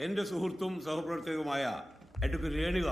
എന്റെ സുഹൃത്തും സഹപ്രവർത്തകയുമായ അഡ്വക്കേറ്റ് രേണുക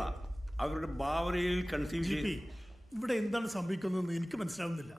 അവരുടെ ഭാവനയിൽ കൺസീവ് ജി പി ഇവിടെ എന്താണ് സംഭവിക്കുന്നതെന്ന് എനിക്ക് മനസ്സിലാവുന്നില്ല.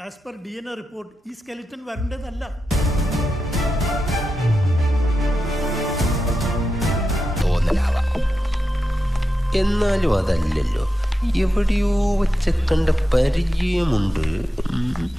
As per D N A report ഈ സ്കെലിറ്റൻ വരേണ്ടതല്ല. തോന്നലാവാം. എന്നാലും അതല്ലല്ലോ. എവിടെയോ വെച്ച കണ്ട പരിചയമുണ്ട്. ഉം.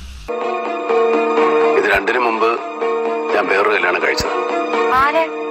ഇത് രണ്ടിനു മുമ്പ് ഞാൻ വേറൊരു കല്യാണം കഴിച്ചത് ആരെ?